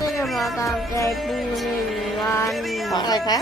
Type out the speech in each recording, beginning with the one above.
ก็จะมาตามใจปูหนึ่งวันเพราะอะไรคะ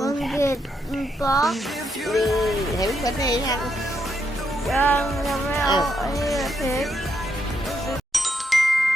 มันเกิดป๊อกนี่เห็นคนนี้ยังยังยังไม่เอาไอ้เพชร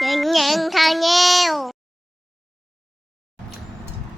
ยังยังทางแนว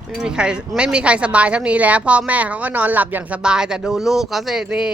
ไม่มีใครไม่มีใครสบายเท่านี้แล้ว พ่อแม่เขาก็นอนหลับอย่างสบาย แต่ดูลูกเขาสินี่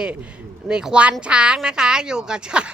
นี่ควานช้างนะคะ อยู่กับช้าง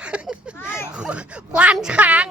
ควานช้าง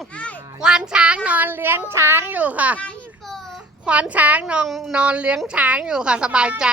ควานช้างนอนเลี้ยงช้างอยู่ค่ะ ควานช้างนอนนอนเลี้ยงช้างอยู่ค่ะ สบายใจ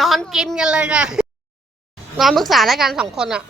นอนกินกันเลยค่ะ นอนปรึกษาแล้วกันสองคนอะ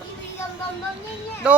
ดู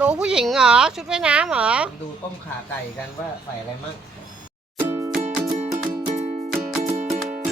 ดูผู้หญิงเหรอ ชุดว่ายน้ำเหรอ ดูต้มขาไก่กันว่าใส่อะไรมั่ง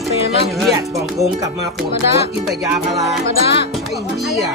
เป็นไงไอ้บ้างเหี้ยบอกโกงกลับมาปวดมาหัด้าวกินแต่ยาพารามาด้า ไอ้เหี้ย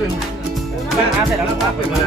บ้านอาเสร็จแล้วแล้วปั๊บไปมา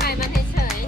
ถ่ายมาเฉย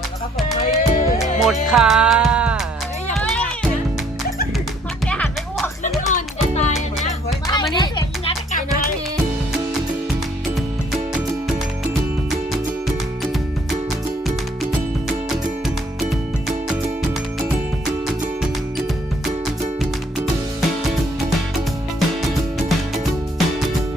หมดค่ะ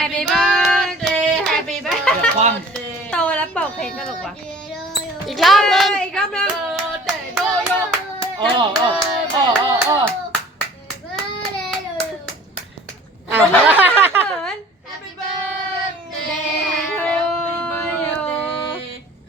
Happy birthday Happy ความ birthday โตแล้วเป่าเค้กกันหรอวะอีกรอบนึงอีกรอบนึง birthday to you อ๋ออ๋ออ๋ออ๋ออ๋ออ้าว Happy birthday to you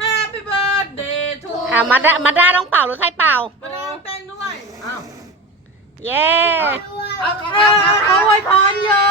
Happy birthday to อะมาด้ามาด้าต้องเป่าหรือใครเป่า มาดามเต้นด้วย อ้าว เย้ เอาเอาเอเอาอเอาเอาไว้พรอยู่เ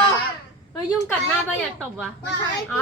ฮ้ยยุ่งกัดหน้าไปอยากตบวะไม่ใช่อ๋อ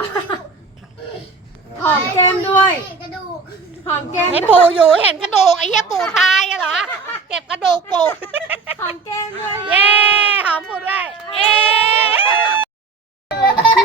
หอมแก้มด้วย กระดูกหอมแก้มให้ปู่อยู่เห็นกระดูกไอ้เหี้ยปู่ทายอะเหรอ เก็บกระดูกปู่หอมแก้มด้วยเย้หอมปู่ด้วยเย้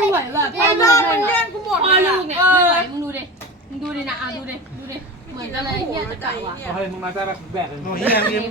ไม่ไหวว่ะพ่อลูกมันแย่งกูหมดพ่อลูกเนี่ยไม่ไหวมึงดูดิมึงดูดินะอะดูดิดูดิเหมือนกันเลยเฮียจะกลับว่ะเอาให้มึงมาใจแบบแบบโอ้ยยังยัง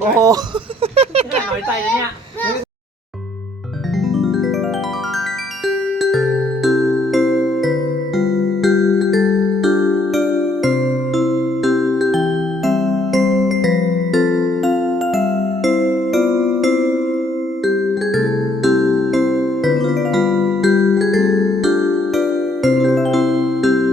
โอ้โหน้อยใจนะเนี่ย